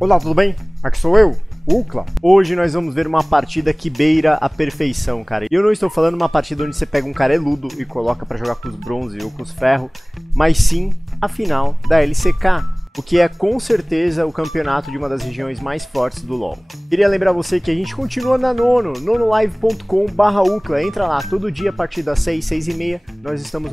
Olá, tudo bem? Aqui sou eu, Ukla. Hoje nós vamos ver uma partida que beira a perfeição, cara. E eu não estou falando uma partida onde você pega um careludo e coloca para jogar com os bronze ou com os ferro, mas sim a final da LCK o que é com certeza o campeonato de uma das regiões mais fortes do LoL. Queria lembrar você que a gente continua na Nono, nonolive.com barra Ucla, entra lá, todo dia a partir das 6, 6 e meia, nós estamos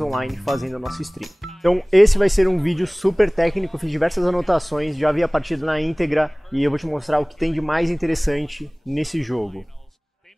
online fazendo a nossa stream. Então esse vai ser um vídeo super técnico, fiz diversas anotações, já vi a partida na íntegra e eu vou te mostrar o que tem de mais interessante nesse jogo.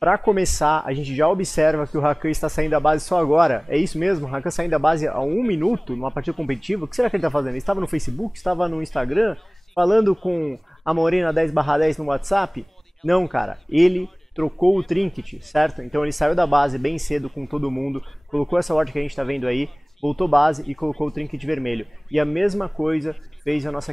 Para começar, a gente já observa que o Rakan está saindo da base só agora. É isso mesmo? O Rakan saindo da base há um minuto numa partida competitiva. O que será que ele está fazendo? Ele estava no Facebook? Estava no Instagram? Falando com a Morena 10 10 no WhatsApp? Não, cara. Ele trocou o trinket, certo? Então ele saiu da base bem cedo com todo mundo, colocou essa ordem que a gente está vendo aí, voltou base e colocou o trinket vermelho. E a mesma coisa fez a nossa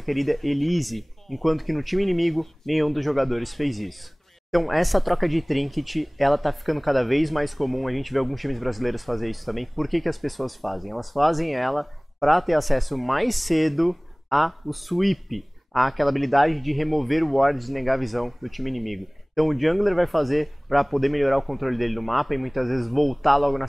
querida Elise, enquanto que no time inimigo nenhum dos jogadores fez isso. Então essa troca de trinket, ela tá ficando cada vez mais comum, a gente vê alguns times brasileiros fazer isso também. Por que, que as pessoas fazem? Elas fazem ela para ter acesso mais cedo a o sweep, a aquela habilidade de remover o ward e negar a visão do time inimigo. Então o jungler vai fazer para poder melhorar o controle dele no mapa e muitas vezes voltar logo na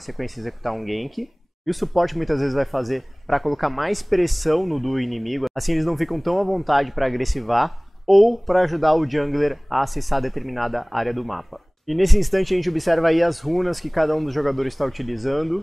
sequência e executar um gank. E o suporte muitas vezes vai fazer para colocar mais pressão no duo inimigo, assim eles não ficam tão à vontade para agressivar ou para ajudar o jungler a acessar determinada área do mapa. E nesse instante a gente observa aí as runas que cada um dos jogadores está utilizando.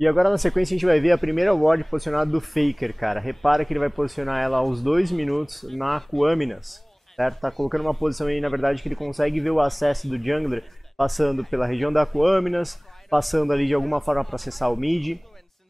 E agora na sequência a gente vai ver a primeira ward posicionada do Faker, cara. Repara que ele vai posicionar ela aos 2 minutos na Aquaminas, certo? Tá colocando uma posição aí, na verdade, que ele consegue ver o acesso do jungler passando pela região da Aquaminas, passando ali de alguma forma para acessar o mid.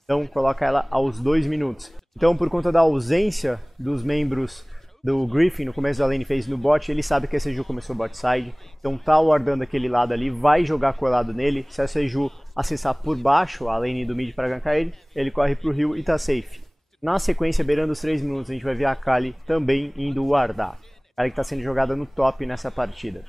Então coloca ela aos 2 minutos. Então por conta da ausência dos membros do Griffin no começo da lane fez no bot, ele sabe que a Seju começou bot side, então tá wardando aquele lado ali, vai jogar colado nele, se a Seju acessar por baixo a lane do mid para gankar ele, ele corre pro rio e tá safe. Na sequência, beirando os 3 minutos, a gente vai ver a Kali também indo wardar. A Kali que tá sendo jogada no top nessa partida.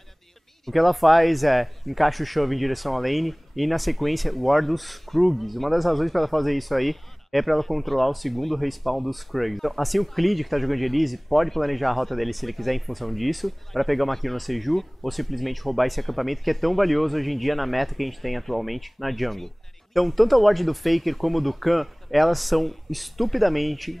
O que ela faz é encaixa o Shove em direção à lane e na sequência ward os Krugs. Uma das razões para ela fazer isso aí é para ela controlar o segundo respawn dos Krugs. Então, assim o Clid, que está jogando de Elise, pode planejar a rota dele se ele quiser em função disso, para pegar uma kill no Seju, ou simplesmente roubar esse acampamento que é tão valioso hoje em dia na meta que a gente tem atualmente na jungle. Então, tanto a ward do Faker como do Khan, elas são estupidamente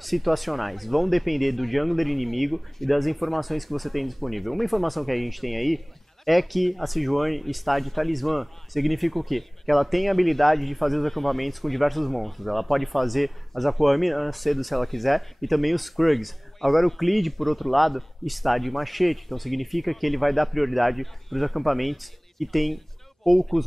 situacionais. Vão depender do jungler inimigo e das informações que você tem disponível. Uma informação que a gente tem aí é que a Sijuane está de talismã. Significa o quê? Que ela tem a habilidade de fazer os acampamentos com diversos monstros. Ela pode fazer as Aquaminas cedo se ela quiser e também os Krugs. Agora o Clid, por outro lado, está de machete. Então significa que ele vai dar prioridade para os acampamentos que tem poucos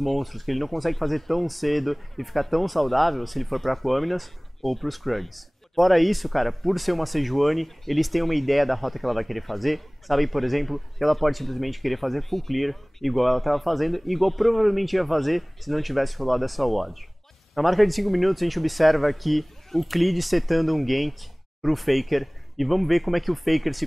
monstros, que ele não consegue fazer tão cedo e ficar tão saudável se ele for para Aquaminas ou para os Krugs. Fora isso, cara, por ser uma Sejuani, eles têm uma ideia da rota que ela vai querer fazer. Sabem, por exemplo, que ela pode simplesmente querer fazer full clear, igual ela estava fazendo, igual provavelmente ia fazer se não tivesse rolado essa ward. Na marca de 5 minutos, a gente observa aqui o Clid setando um gank para o Faker. E vamos ver como é que o Faker se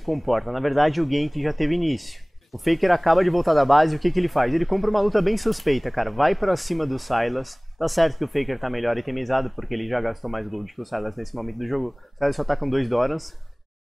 comporta. Na verdade, o gank já teve início. O Faker acaba de voltar da base e o que, que ele faz? Ele compra uma luta bem suspeita, cara. Vai pra cima do Silas. Tá certo que o Faker tá melhor itemizado, porque ele já gastou mais gold que o Silas nesse momento do jogo. O Silas só tá com dois Dorans.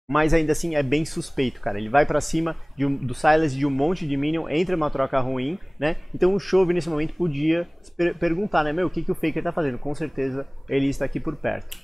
Mas ainda assim é bem suspeito, cara. Ele vai pra cima um, do Silas de um monte de minion, entra uma troca ruim, né? Então o Chove nesse momento podia per perguntar, né? Meu, o que, que o Faker tá fazendo? Com certeza ele está aqui por perto.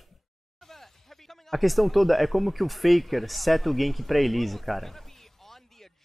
A questão toda é como que o Faker seta o gank pra Elise, cara.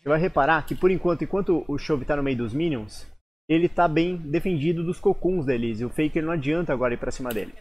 Você vai reparar que por enquanto, enquanto o Chove está no meio dos minions, ele está bem defendido dos cocuns da Elise. O Faker não adianta agora ir para cima dele.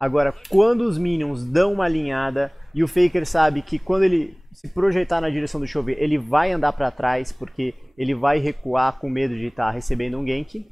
Agora, quando os minions dão uma alinhada e o Faker sabe que quando ele se projetar na direção do Chove, ele vai andar para trás porque ele vai recuar com medo de estar tá recebendo um gank.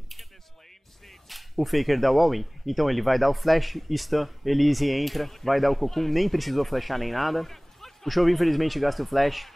O Faker dá o all-in. Então ele vai dar o flash, stun, Elise entra, vai dar o cocum, nem precisou flashar nem nada. O Chove infelizmente gasta o flash,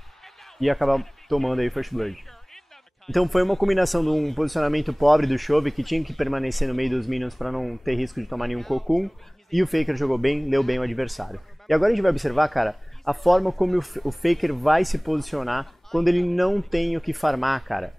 e acabar tomando aí First Blood. Então foi uma combinação de um posicionamento pobre do Chove, que tinha que permanecer no meio dos minions para não ter risco de tomar nenhum Cocoon, e o Faker jogou bem, leu bem o adversário. E agora a gente vai observar, cara, a forma como o Faker vai se posicionar quando ele não tem o que farmar, cara.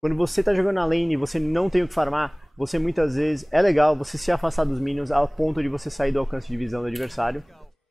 Quando você tá jogando na lane e você não tem o que farmar, você muitas vezes, é legal você se afastar dos minions ao ponto de você sair do alcance de visão do adversário.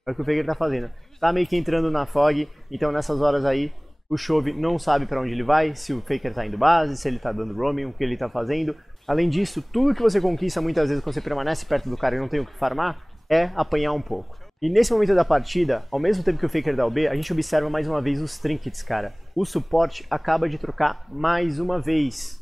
É o que o Faker tá fazendo. tá meio que entrando na fog, então nessas horas aí o Chove não sabe para onde ele vai, se o Faker tá indo base, se ele tá dando roaming, o que ele tá fazendo. Além disso, tudo que você conquista muitas vezes quando você permanece perto do cara e não tem o que farmar, é apanhar um pouco. E nesse momento da partida, ao mesmo tempo que o Faker dá o B, a gente observa mais uma vez os trinkets, cara. O suporte acaba de trocar mais uma vez.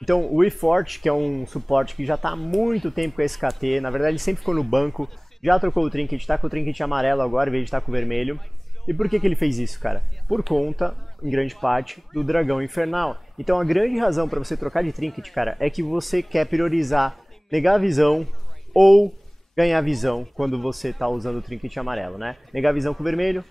Então, o eFort, que é um suporte que já está há muito tempo com a SKT, na verdade ele sempre ficou no banco, já trocou o trinket, está com o trinket amarelo agora, em vez de estar tá com o vermelho. E por que, que ele fez isso, cara? Por conta, em grande parte, do dragão infernal. Então a grande razão para você trocar de trinket, cara, é que você quer priorizar negar a visão ou ganhar visão quando você está usando o trinket amarelo, né? Negar visão com o vermelho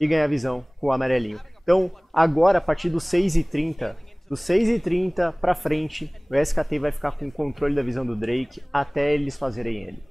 e ganhar visão com o amarelinho. Então, agora, a partir dos 6h30, do 6h30 para frente, o SKT vai ficar com o controle da visão do Drake até eles fazerem ele.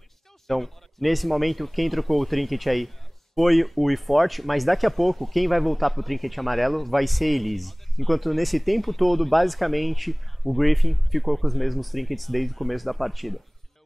Então, nesse momento, quem trocou o trinket aí foi o eFort, mas daqui a pouco quem vai voltar para o trinket amarelo vai ser Elise. Enquanto nesse tempo todo, basicamente, o Griffin ficou com os mesmos trinkets desde o começo da partida.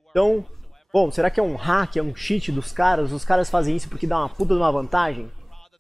Então, bom, será que é um hack, é um cheat dos caras? Os caras fazem isso porque dá uma puta de uma vantagem?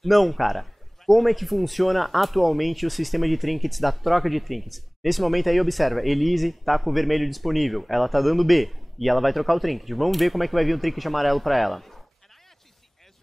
Não, cara. Como é que funciona atualmente o sistema de trinkets, da troca de trinkets? Nesse momento aí, observa, Elise tá com o vermelho disponível, ela tá dando B, e ela vai trocar o trinket. Vamos ver como é que vai vir o trinket amarelo para ela.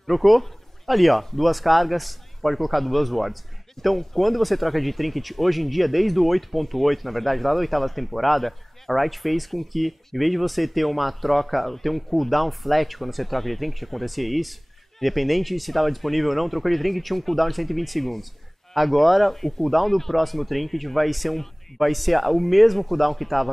Trocou? Ali, ó, duas cargas, pode colocar duas wards. Então, quando você troca de trinket, hoje em dia, desde o 8.8, na verdade, lá da oitava temporada, a Riot fez com que, em vez de você ter uma troca, ter um cooldown flat quando você troca de trinket, acontecia isso, independente se estava disponível ou não, trocou de trinket tinha um cooldown de 120 segundos. Agora, o cooldown do próximo trinket vai ser, um, vai ser o mesmo cooldown que estava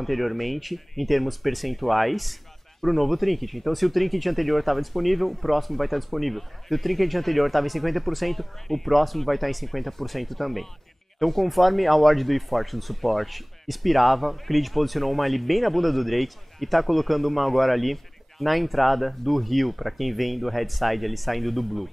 anteriormente, em termos percentuais, para o novo trinket. Então, se o trinket anterior estava disponível, o próximo vai estar disponível. Se o trinket anterior estava em 50%, o próximo vai estar em 50% também. Então, conforme a ward do eFort do suporte expirava, Clid posicionou uma ali bem na bunda do Drake e está colocando uma agora ali na entrada do rio, para quem vem do headside ali saindo do blue.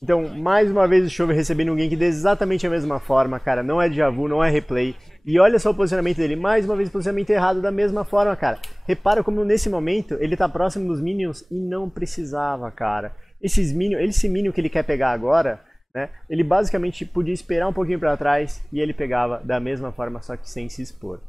Então, mais uma vez o Chove recebendo um gank de exatamente a mesma forma, cara. Não é déjà vu, não é replay. E olha só o posicionamento dele. Mais uma vez, posicionamento errado da mesma forma, cara. Repara como nesse momento ele tá próximo dos minions e não precisava, cara. Esses minions, esse minion que ele quer pegar agora, né? Ele basicamente podia esperar um pouquinho para trás e ele pegava da mesma forma, só que sem se expor.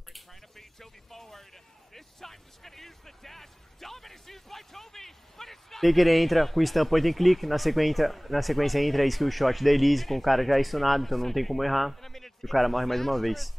Taker entra com stun point and click, na sequência, na sequência entra a skill shot da Elise com o cara já stunado, então não tem como errar. E o cara morre mais uma vez.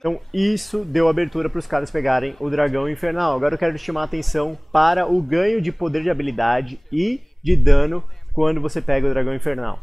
Então isso deu abertura para os caras pegarem o Dragão Infernal. Agora eu quero chamar a atenção para o ganho de poder de habilidade e de dano quando você pega o Dragão Infernal.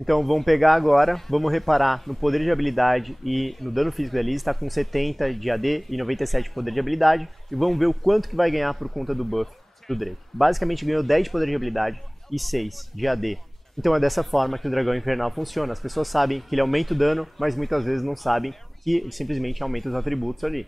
Então vamos pegar agora, vamos reparar no poder de habilidade e no dano físico da Elise, está com 70 de AD e 97 de poder de habilidade. E vamos ver o quanto que vai ganhar por conta do buff do Drake. Basicamente ganhou 10 de poder de habilidade e 6 de AD. Então é dessa forma que o Dragão Infernal funciona. As pessoas sabem que ele aumenta o dano, mas muitas vezes não sabem que simplesmente aumenta os atributos ali.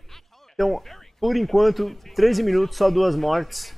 Então, por enquanto, 13 minutos, só duas mortes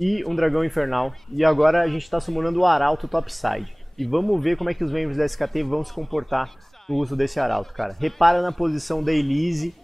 e um Dragão Infernal. E agora a gente está summonando o Arauto Topside. E vamos ver como é que os membros da SKT vão se comportar no uso desse Arauto, cara. Repara na posição da Elise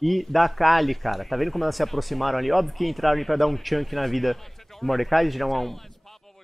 e da Kali, cara. Tá vendo como elas se aproximaram ali? Óbvio que entraram ali pra dar um chunk na vida do Mordecai, tirar um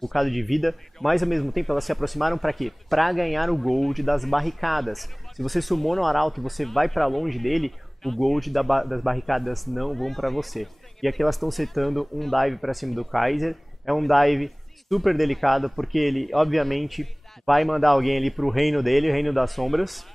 bocado de vida, mas ao mesmo tempo elas se aproximaram para quê? Para ganhar o gold das barricadas. Se você sumou no Arauto e você vai para longe dele, o gold da ba das barricadas não vão para você. E aqui elas estão setando um dive para cima do Kaiser. É um dive super delicado porque ele, obviamente, vai mandar alguém ali pro reino dele, o reino das sombras.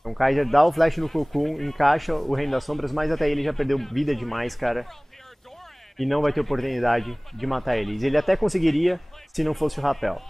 Então o Kaiser dá o flash no Cocoon, encaixa o Reino das Sombras, mas até ele já perdeu vida demais, cara. E não vai ter oportunidade de matar eles. Ele até conseguiria se não fosse o rapel.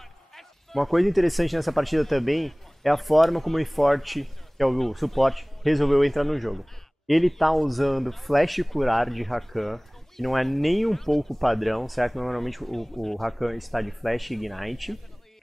Uma coisa interessante nessa partida também é a forma como o Forte, que é o suporte, resolveu entrar no jogo. Ele está usando Flash Curar de Rakan, que não é nem um pouco padrão, certo? Normalmente o, o Rakan está de Flash Ignite.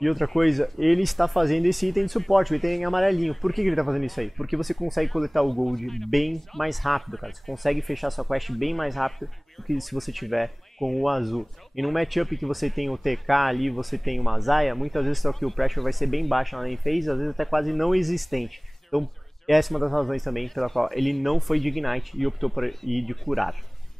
E outra coisa, ele está fazendo esse item de suporte, o item amarelinho. Por que, que ele está fazendo isso aí? Porque você consegue coletar o gold bem mais rápido, cara. Você consegue fechar sua quest bem mais rápido do que se você tiver com o azul. E no matchup que você tem o TK ali, você tem uma Zaya, muitas vezes o kill pressure vai ser bem baixo na lane phase, às vezes até quase não existente. Então, essa é uma das razões também pela qual ele não foi de Ignite e optou por ir de curar.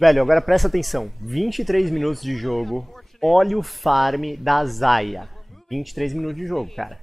Velho, agora presta atenção. 23 minutos de jogo, Olha o farm da Zaya. 23 minutos de jogo, cara.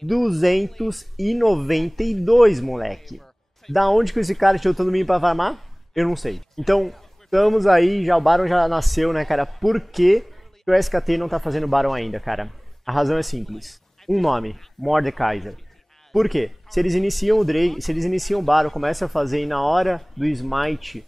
292, moleque. Da onde que esse cara tirou tanto mim pra farmar? Eu não sei. Então, estamos aí, já o Baron já nasceu, né, cara? Por que o SKT não tá fazendo Baron ainda, cara? A razão é simples. Um nome, Mordekaiser. Por quê? Se eles iniciam o Drake, se eles iniciam o Baron, começam a fazer e na hora do Smite,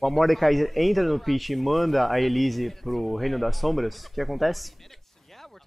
o Mordekaiser entra no pitch e manda a Elise pro Reino das Sombras, o que acontece?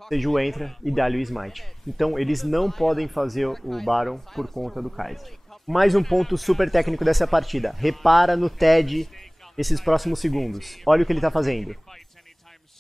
Seju entra e dá-lhe o Smite. Então eles não podem fazer o Baron por conta do Kaiser. Mais um ponto super técnico dessa partida. Repara no Ted esses próximos segundos. Olha o que ele está fazendo.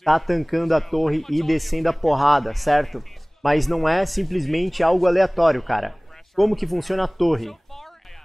Tá tancando a torre e descendo a porrada, certo? Mas não é simplesmente algo aleatório, cara. Como que funciona a torre?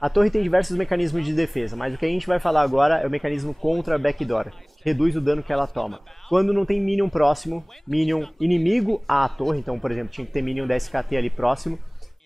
A torre tem diversos mecanismos de defesa, mas o que a gente vai falar agora é o mecanismo contra backdoor. Reduz o dano que ela toma. Quando não tem minion próximo, minion inimigo à torre, então, por exemplo, tinha que ter minion da SKT ali próximo,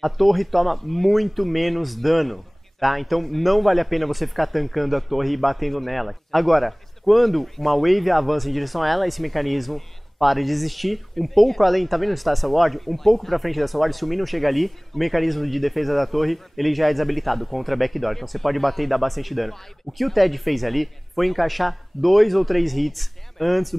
a torre toma muito menos dano, tá? Então não vale a pena você ficar tancando a torre e batendo nela. Agora, quando uma wave avança em direção a ela, esse mecanismo para de existir. Um pouco além, tá vendo onde está essa ward? Um pouco para frente dessa ward, se o minion chega ali, o mecanismo de defesa da torre, ele já é desabilitado contra backdoor. Então você pode bater e dar bastante dano. O que o Ted fez ali foi encaixar dois ou três hits antes do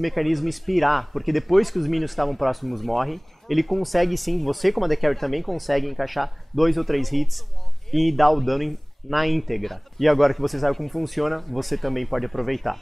mecanismo expirar, porque depois que os minions estavam próximos morrem, ele consegue sim, você como a The Carry também consegue encaixar dois ou três hits e dar o dano na íntegra. E agora que você sabe como funciona, você também pode aproveitar.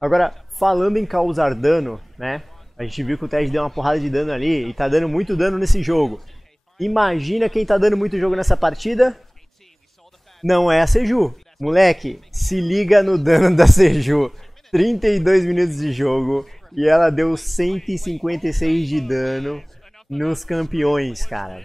Agora, falando em causar dano, né? A gente viu que o Ted deu uma porrada de dano ali e tá dando muito dano nesse jogo. Imagina quem tá dando muito jogo nessa partida. Não é a Seju. Moleque, se liga no dano da Seju. 32 minutos de jogo e ela deu 156 de dano nos campeões, cara.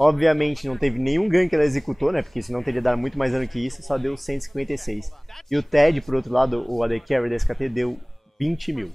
Obviamente não teve nenhum gank que ela executou, né? Porque senão teria dado muito mais dano que isso, só deu 156. E o Ted, por outro lado, o AD Carry da SKT, deu 20 mil.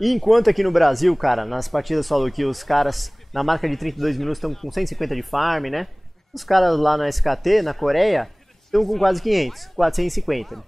E enquanto aqui no Brasil, cara, nas partidas solo que os caras na marca de 32 minutos estão com 150 de farm, né? Os caras lá na SKT, na Coreia, estão com quase 500, 450.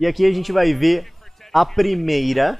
E aqui a gente vai ver a primeira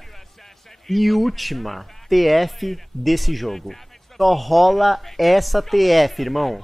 e última TF desse jogo. Só rola essa TF, irmão.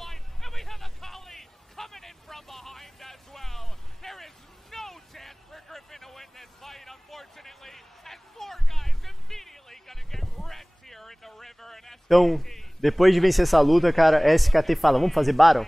Então, depois de vencer essa luta, cara, SKT fala, vamos fazer Baron?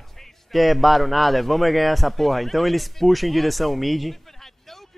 Quer Baron nada, vamos ganhar essa porra. Então eles puxam em direção ao mid.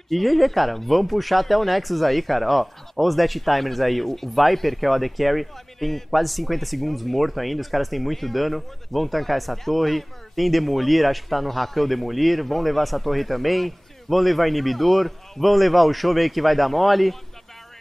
E GG, cara, vamos puxar até o Nexus aí, cara. Ó, ó os Death Timers aí. O Viper, que é o AD Carry, tem quase 50 segundos morto ainda. Os caras têm muito dano. Vão tancar essa torre. Tem Demolir, acho que tá no Rakan Demolir. Vão levar essa torre também. Vão levar Inibidor. Vão levar o Chove aí que vai dar mole.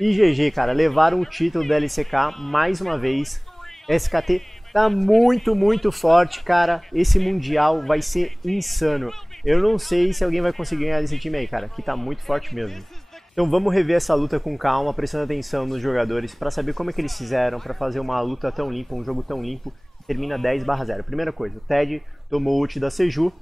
E GG, cara, levaram o título do LCK mais uma vez SKT tá muito, muito forte, cara. Esse Mundial vai ser insano. Eu não sei se alguém vai conseguir ganhar desse time aí, cara, que tá muito forte mesmo. Então vamos rever essa luta com calma, prestando atenção nos jogadores, para saber como é que eles fizeram para fazer uma luta tão limpa, um jogo tão limpo, termina 10 0. Primeira coisa, o Ted tomou o ult da Seju,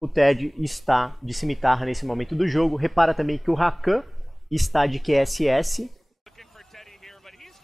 o Ted está de cimitarra nesse momento do jogo. Repara também que o Rakan está de QSS,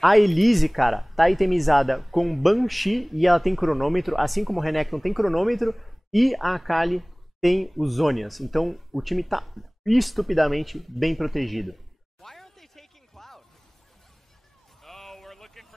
a Elise, cara, tá itemizada com Banshee e ela tem cronômetro, assim como o Renekton tem cronômetro e a Akali tem os Zonias. Então o time tá estupidamente bem protegido.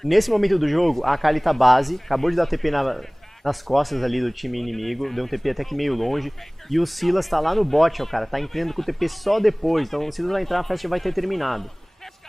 Nesse momento do jogo, a Akali tá base, acabou de dar TP na, nas costas ali do time inimigo, deu um TP até que meio longe, e o Silas tá lá no bot, ó, cara, tá entrando com o TP só depois, então o Silas vai entrar, a festa já vai ter terminado.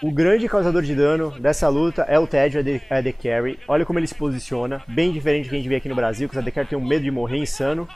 O grande causador de dano dessa luta é o Ted, a The Carry. Olha como ele se posiciona, bem diferente do que a gente vê aqui no Brasil, que o The Carry tem um medo de morrer insano.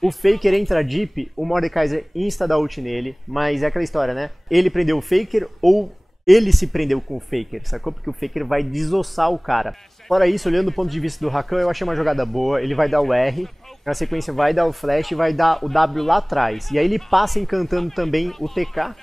O Faker entra deep, o Mordekaiser insta da ult nele, mas é aquela história, né? Ele prendeu o Faker ou ele se prendeu com o Faker, sacou? Porque o Faker vai desossar o cara. Fora isso, olhando do ponto de vista do Rakan, eu achei uma jogada boa. Ele vai dar o R, na sequência vai dar o flash e vai dar o W lá atrás. E aí ele passa encantando também o TK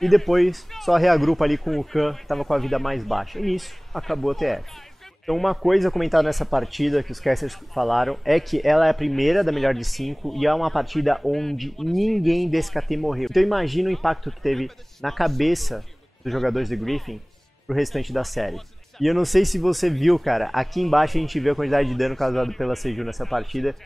e depois só reagrupa ali com o Khan, que estava com a vida mais baixa. E nisso acabou a TF. Então uma coisa comentada nessa partida que os casters falaram é que ela é a primeira da melhor de 5 e é uma partida onde ninguém desse KT morreu. Então imagina o impacto que teve na cabeça dos jogadores de Griffin pro restante da série. E eu não sei se você viu, cara, aqui embaixo a gente vê a quantidade de dano causado pela Seju nessa partida,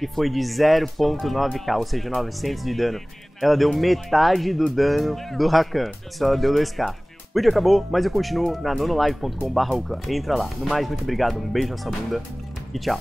que foi de 0.9k, ou seja, 900 de dano. Ela deu metade do dano do Rakan, só deu 2k. O vídeo acabou, mas eu continuo na nonolive.com.br. Entra lá. No mais, muito obrigado, um beijo na sua bunda e tchau.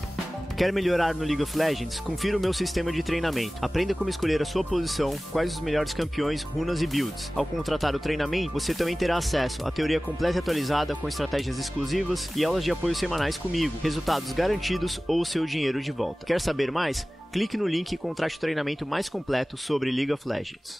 Quer melhorar no League of Legends? Confira o meu sistema de treinamento. Aprenda como escolher a sua posição, quais os melhores campeões, runas e builds. Ao contratar o treinamento, você também terá acesso à teoria completa e atualizada com estratégias exclusivas e aulas de apoio semanais comigo, resultados garantidos ou seu dinheiro de volta. Quer saber mais? Clique no link e contrate o treinamento mais completo sobre League of Legends.